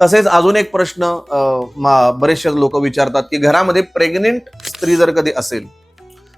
तसेच अजून एक प्रश्न मा- बरेचसे लोक विचारतात की घरामध्ये प्रेग्नेंट स्त्री जर कधी असेल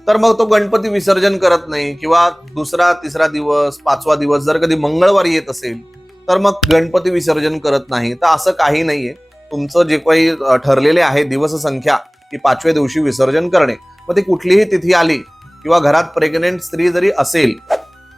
तर मग तो गणपती विसर्जन करत नाही किंवा दुसरा तिसरा दिवस पाचवा दिवस जर कधी मंगळवारी येत असेल तर मग गणपती विसर्जन करत नाही. तर असं काही नाहीये. तुमचं जे काही ठरलेले आहे दिवस संख्या की पाचव्या दिवशी विसर्जन करणे मग ती कुठलीही तिथी आली किंवा घरात प्रेग्नेंट स्त्री जरी असेल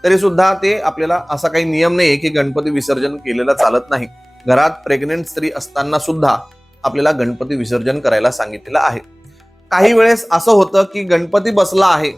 तरी सुद्धा ते आपल्याला असा काही नियम नाही की गणपती विसर्जन केलेलं चालत नाही. घरात प्रेग्नेंट स्त्री असताना सुद्धा आपल्याला गणपती विसर्जन करायला सांगितलेलं आहे. काही वेळेस असं होतं की गणपती बसला आहे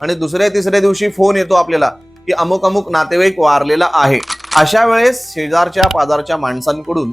आणि दुसऱ्या तिसऱ्या दिवशी फोन येतो आपल्याला की अमुक अमुक नातेवाईक वारलेला आहे. अशा वेळेस शेजारच्या पाजारच्या माणसांकडून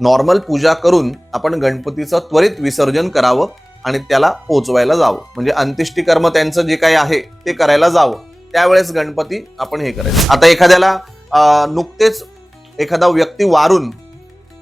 नॉर्मल पूजा करून आपण गणपतीचं त्वरित विसर्जन करावं आणि त्याला पोचवायला जावं. म्हणजे अंत्येष्टी कर्म त्यांचं जे काही आहे ते करायला जावं. त्यावेळेस गणपती आपण हे करायचं. आता एखाद्याला नुकतेच एखादा व्यक्ती वारून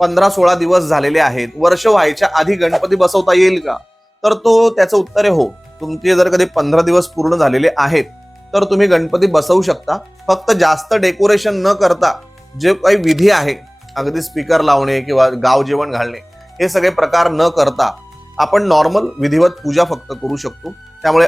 पंधरा सोळा दिवस झालेले आहेत वर्ष व्हायच्या आधी गणपती बसवता येईल का? तर तो त्याचं उत्तर आहे हो. तुमचे जर कधी पंधरा दिवस पूर्ण झालेले आहेत तर तुम्ही गणपती बसवू शकता. फक्त जास्त डेकोरेशन न करता जे काही विधी आहे अगदी स्पीकर लावणे किंवा गाव जेवण घालणे हे सगळे प्रकार न करता आपण नॉर्मल विधिवत पूजा फक्त करू शकतो. त्यामुळे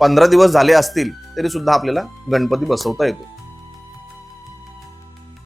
पंधरा दिवस झाले असतील तरी सुद्धा आपल्याला गणपती बसवता येतो.